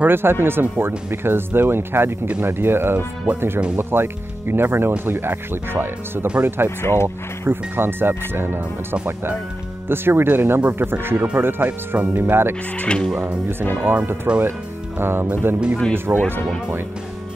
Prototyping is important because though in CAD you can get an idea of what things are going to look like, you never know until you actually try it. So the prototypes are all proof of concepts and, um, and stuff like that. This year we did a number of different shooter prototypes from pneumatics to um, using an arm to throw it, um, and then we even used rollers at one point.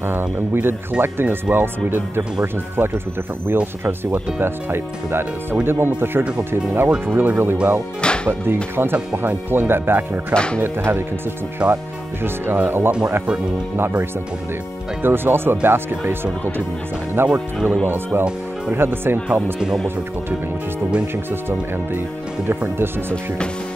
Um, and we did collecting as well, so we did different versions of collectors with different wheels to try to see what the best type for that is. And we did one with the surgical tubing, and that worked really, really well, but the concept behind pulling that back and retracting it to have a consistent shot is just uh, a lot more effort and not very simple to do. There was also a basket-based surgical tubing design, and that worked really well as well, but it had the same problem as the normal surgical tubing, which is the winching system and the, the different distance of shooting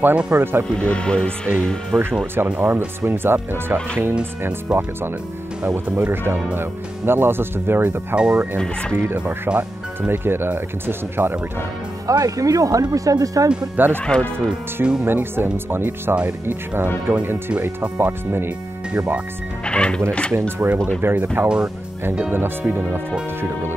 final prototype we did was a version where it's got an arm that swings up and it's got chains and sprockets on it uh, with the motors down low. And that allows us to vary the power and the speed of our shot to make it uh, a consistent shot every time. All right, can we do 100% this time? That is powered through two mini CIMs on each side, each um, going into a Toughbox Mini gearbox. And when it spins, we're able to vary the power and get enough speed and enough torque to shoot it really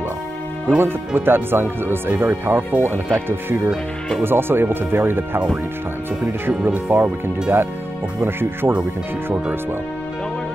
well. We went with that design because it was a very powerful and effective shooter, but was also able to vary the power each time. So if we need to shoot really far, we can do that, or if we want to shoot shorter, we can shoot shorter as well.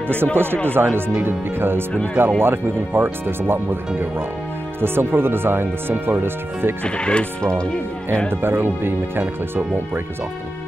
The simplistic design is needed because when you've got a lot of moving parts, there's a lot more that can go wrong. The simpler the design, the simpler it is to fix if it goes wrong, and the better it'll be mechanically so it won't break as often.